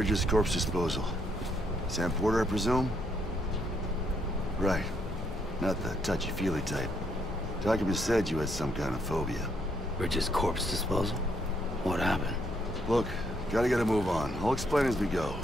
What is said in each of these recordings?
Bridges corpse disposal. Sam Porter, I presume? Right. Not the touchy-feely type. Documents said you had some kind of phobia. Bridges corpse disposal? What happened? Look, gotta get a move on. I'll explain as we go.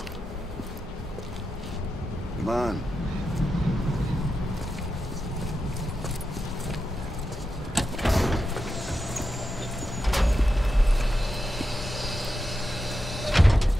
Come on.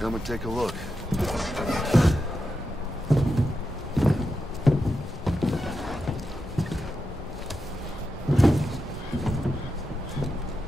Come and take a look.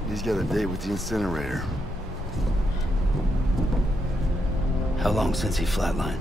He's got a date with the incinerator. How long since he flatlined?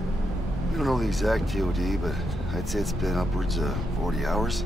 We don't know the exact TOD, but I'd say it's been upwards of 40 hours.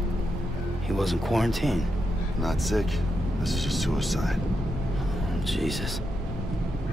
He wasn't quarantined. Not sick. This is a suicide. Oh, Jesus.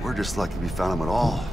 We're just lucky we found him at all.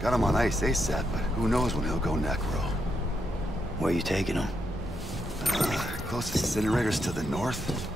Got him on ice ASAP, but who knows when he'll go necro. Where are you taking him? Uh, closest incinerators to the north?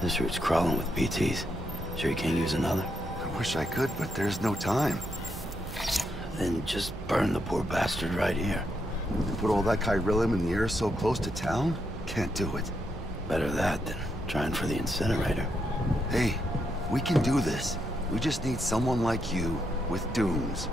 This route's crawling with BTs. Sure you can't use another? I wish I could, but there's no time. Then just burn the poor bastard right here. And put all that chiralium in the air so close to town? Can't do it. Better that than trying for the incinerator. Hey, we can do this. We just need someone like you with dooms.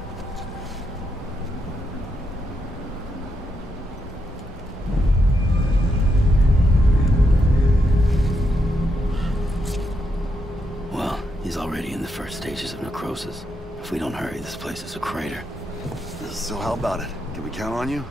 Well, he's already in the first stages of necrosis. If we don't hurry, this place is a crater. So how about it? Can we count on you?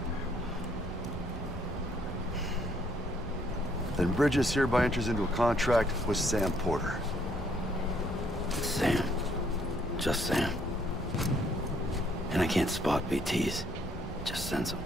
Then Bridges hereby enters into a contract with Sam Porter. Just Sam. And I can't spot BTs. Just sense them.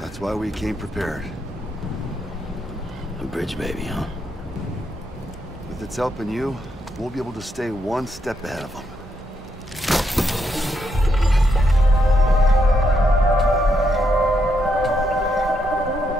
That's why we came prepared. A bridge baby, huh? With its helping you, we'll be able to stay one step ahead of them.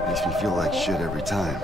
Makes me feel like shit every time.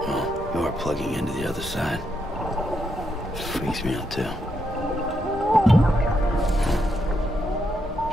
Well, you are plugging into the other side. Freaks me out, too.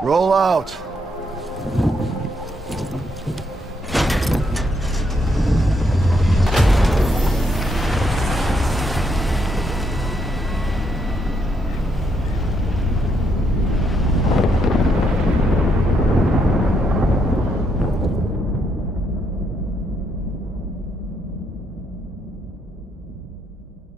Roll out!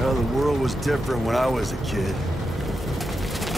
Well, the world was different when I was a kid.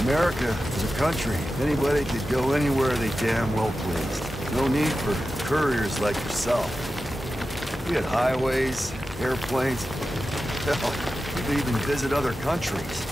America was a country. Anybody could go anywhere they damn well pleased. No need for couriers like yourself. We had highways, airplanes. Hell, we even visit other countries.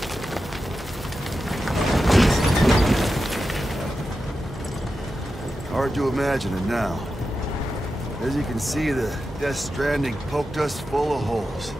Hard to imagine it now. As you can see, the Death Stranding poked us full of holes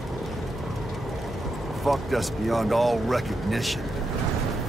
fucked us beyond all recognition.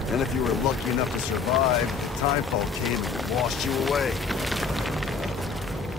And if you were lucky enough to survive, Timefall came and washed you away.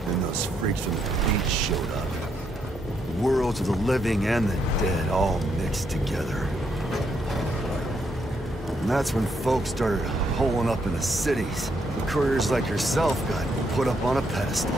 Then those freaks from the beach showed up. Worlds of the living and the dead all mixed together. And that's when folks started holing up in the cities. And couriers like yourself got put up on a pedestal.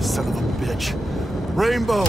Son of a bitch. Rainbow!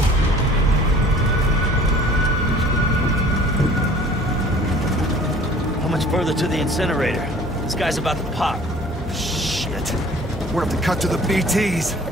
How much further to the incinerator? This guy's about to pop. Shit. We're gonna have to cut to the BTs.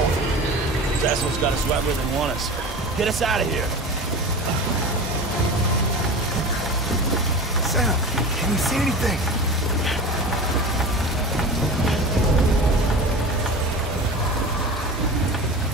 home. Those assholes got us right where they want us. Get us out of here. Sam, can you see anything?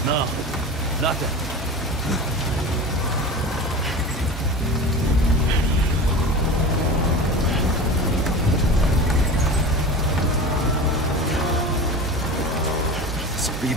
No, nothing.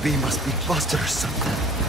This BB must be busted or something.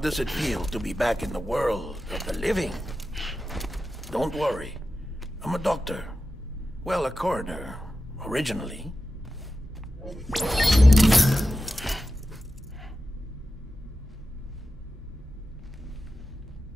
Does it feel to be back in the world of the living? Don't worry. I'm a doctor. Well, a coroner, originally.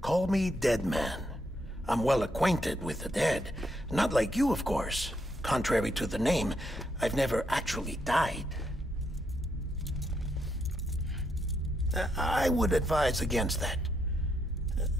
Call me Dead Man. I'm well acquainted with the dead. Not like you, of course. Contrary to the name, I've never actually died. Uh, I would advise against that.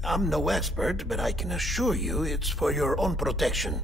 I'm no expert, but I can assure you it's for your own protection.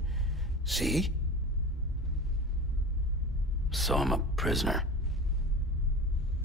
See? So I'm a prisoner.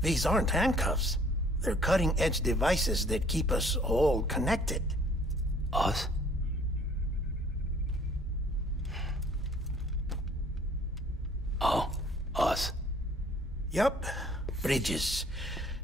These aren't handcuffs. They're cutting-edge devices that keep us all connected. Us? Oh, us. Yup. Bridges.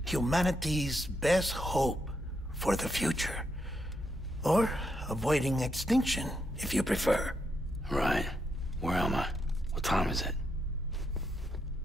Humanity's best hope for the future. Or avoiding extinction, if you prefer. Right. Where am I? What time is it?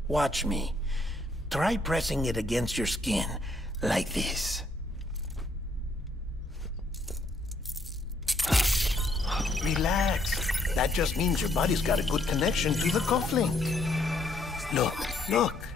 Watch me. Try pressing it against your skin, like this. Relax. That just means your body's got a good connection to the cufflink. Look, look.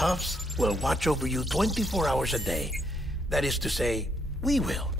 Cuffs will watch over you 24 hours a day. That is to say, we will.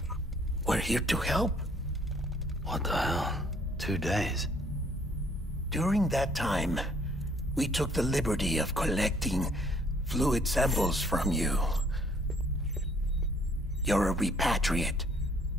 We're here to help. What the hell? Two days. During that time, we took the liberty of collecting fluid samples from you. You're a repatriate.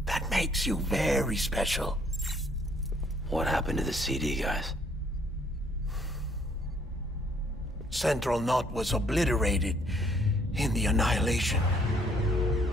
That makes you very special. What happened to the CD guys? Central Knot was obliterated in the Annihilation.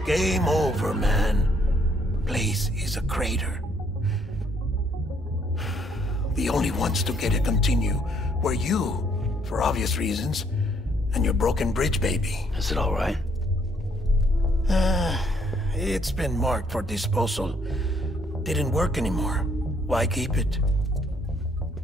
Game over, man. Place is a crater. The only ones to get to continue were you, for obvious reasons, and your broken bridge baby. Is it all right? Uh, it's been marked for disposal. Didn't work anymore. Why keep it?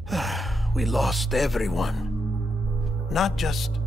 we lost everyone. Not just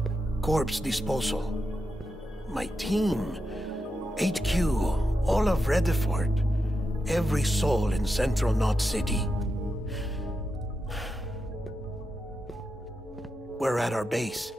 corpse disposal. My team, HQ, all of Redefort, every soul in Central Knot City. We're at our base,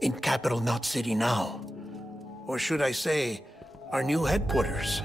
in Capital Knot City now. Or should I say, our new headquarters.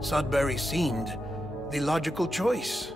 Sudbury seemed the logical choice.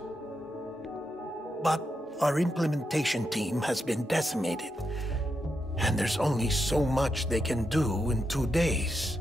But our implementation team has been decimated, and there's only so much they can do in two days.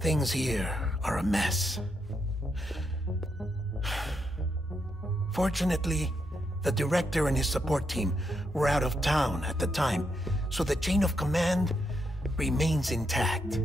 Things here are a mess. Fortunately, the director and his support team were out of town at the time, so the chain of command remains intact.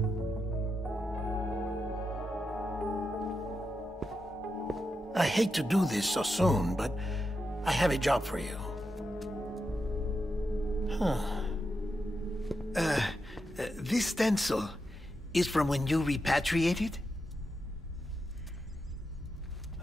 I hate to do this so soon, but I have a job for you. Huh. Uh, uh, this stencil is from when you repatriated?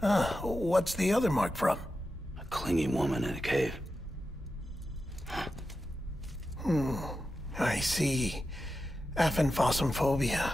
Ah, what's the other mark from? A clinging woman in a cave. Huh. Hmm, I see. Aphenphosmphobia.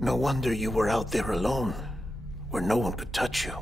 No wonder you were out there alone, where no one could touch you.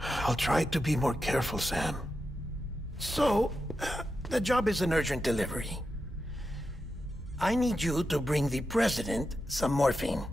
I'll try to be more careful, Sam. So, the job is an urgent delivery. I need you to bring the President some morphine.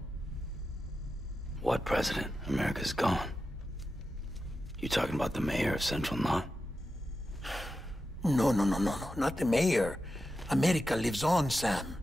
What president? America's gone. You talking about the mayor of Central Knot? No, no, no, no, no. Not the mayor. America lives on, Sam.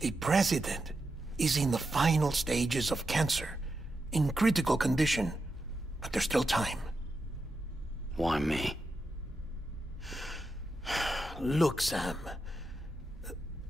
The president is in the final stages of cancer, in critical condition. But there's still time. Why me? Look, Sam.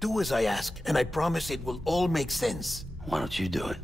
Do as I ask, and I promise it will all make sense. Why don't you do it?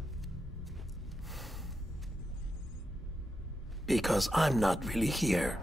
Because I'm not really here.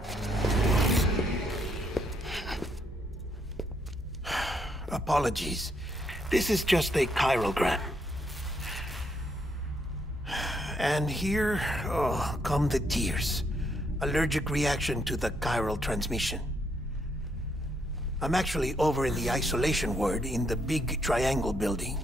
Apologies. This is just a chiralgram. And here, oh, come the tears. Allergic reaction to the chiral transmission. I'm actually over in the isolation ward in the big triangle building.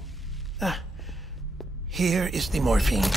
Ah, here is the morphine.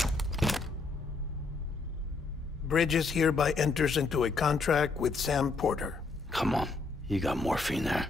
Bridges hereby enters into a contract with Sam Porter. Come on. You got morphine there.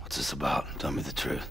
What's this about? Tell me the truth.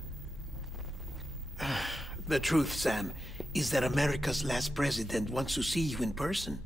The truth, Sam, is that America's last president wants to see you in person.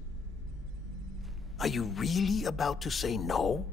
Are you really about to say no?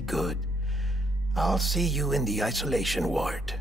Good. I'll see you in the isolation ward.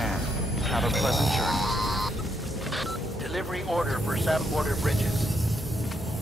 Have a pleasant journey. Delivery order for Sam Porter Bridges.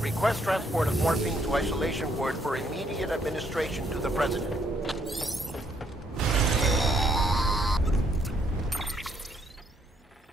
Request transport of morphine to isolation ward for immediate administration to the President.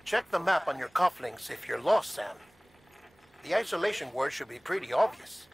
Check the map on your cufflinks if you're lost, Sam. The isolation ward should be pretty obvious.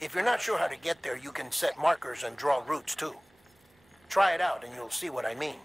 If you're not sure how to get there, you can set markers and draw routes too. Try it out and you'll see what I mean.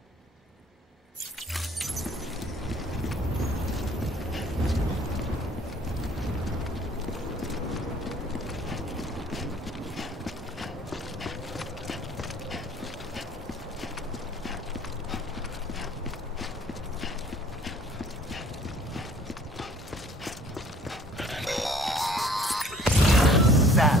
Sam,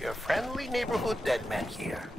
your friendly neighborhood dead man here.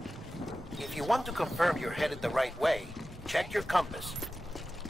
If you want to confirm you're headed the right way, check your compass.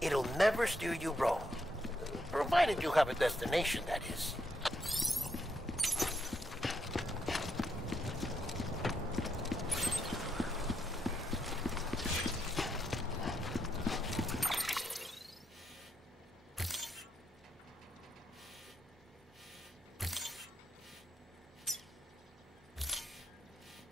It'll never steer you wrong. Provided you have a destination, that is.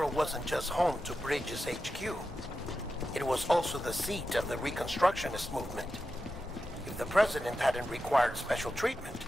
Central wasn't just home to Bridges HQ. It was also the seat of the Reconstructionist movement. If the President hadn't required special treatment,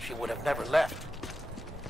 she would have never left.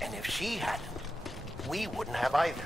And if she hadn't, we wouldn't have either.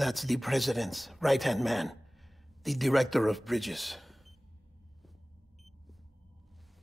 That's the President's right-hand man. The Director of Bridges.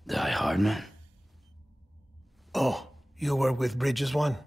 Die Hardman? Oh, you were with Bridges One?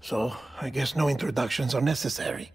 So, I guess no introductions are necessary.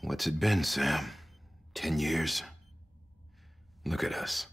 What's it been, Sam? Ten years? Look at us.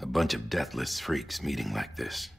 A bunch of deathless freaks meeting like this.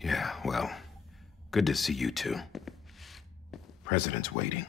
Yeah, well, good to see you two. President's waiting.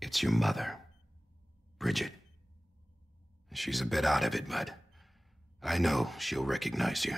It's your mother, Bridget. She's a bit out of it, but I know she'll recognize you.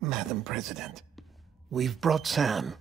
Madam President, we've brought Sam.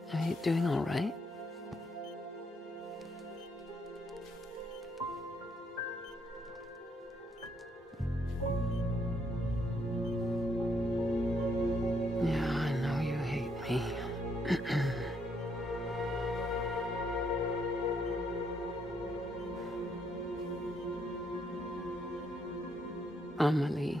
Amelie.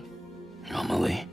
Amelie?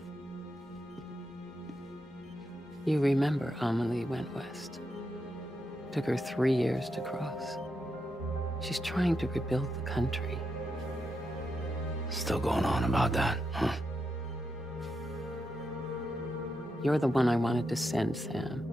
You remember Amelie went west. Took her three years to cross. She's trying to rebuild the country. Still going on about that, huh? You're the one I wanted to send, Sam.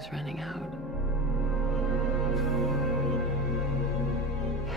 Time's running out.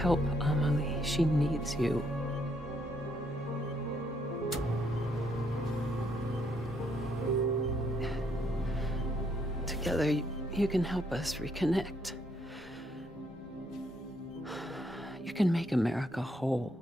Help Amelie. She needs you. Together, you can help us reconnect. You can make America whole.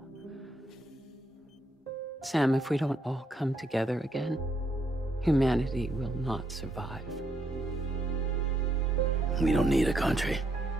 Sam, if we don't all come together again, humanity will not survive. We don't need a country.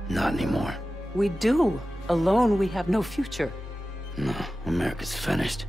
Not anymore. We do. Alone, we have no future. No, America's finished.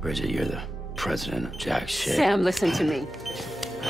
Bridget, you're the president of jack shit. Sam, listen to me.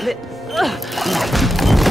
Li-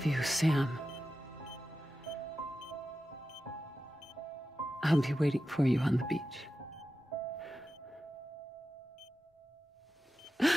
love you, Sam. I'll be waiting for you on the beach.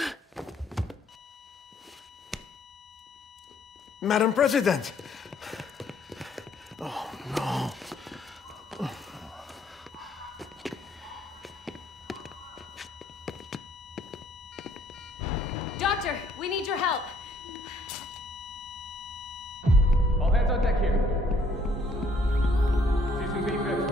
Madam President!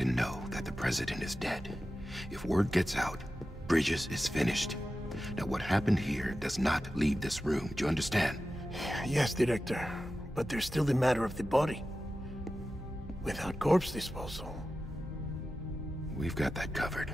Can know that the president is dead. If word gets out, Bridges is finished. Now, what happened here does not leave this room. Do you understand? Yes, Director. But there's still the matter of the body. Without corpse disposal. We've got that covered.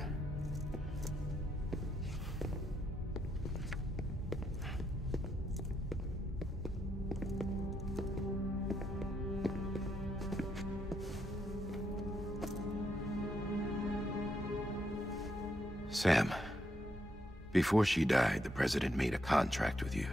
Before she died, the president made a contract with you.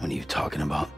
What are you talking about?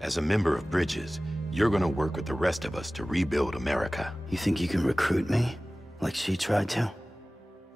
As a member of Bridges, you're gonna work with the rest of us to rebuild America. You think you can recruit me? Like she tried to?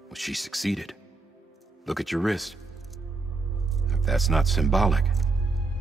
Well, she succeeded. Look at your wrist. If that's not symbolic,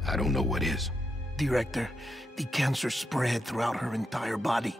I don't know what is. Director, the cancer spread throughout her entire body.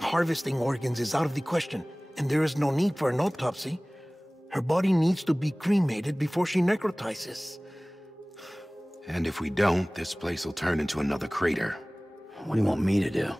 Harvesting organs is out of the question, and there is no need for an autopsy. Her body needs to be cremated before she necrotizes. And if we don't, this place will turn into another crater. What do you want me to do?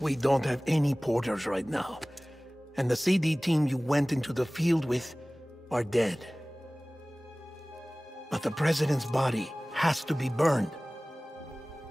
We don't have any porters right now. And the CD team you went into the field with are dead. But the president's body has to be burned.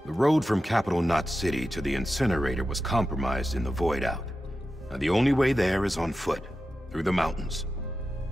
The road from Capital Knot City to the incinerator was compromised in the Void Out. Now, the only way there is on foot, through the mountains.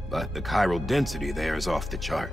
But the chiral density there is off the chart.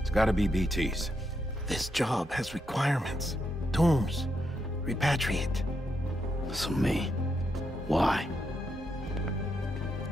It's gotta be BT's. This job has requirements. DOOMS. Repatriate. So me? Why?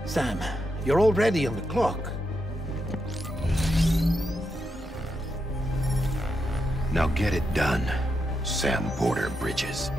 Sam, you're already on the clock. Now get it done, Sam Porter Bridges.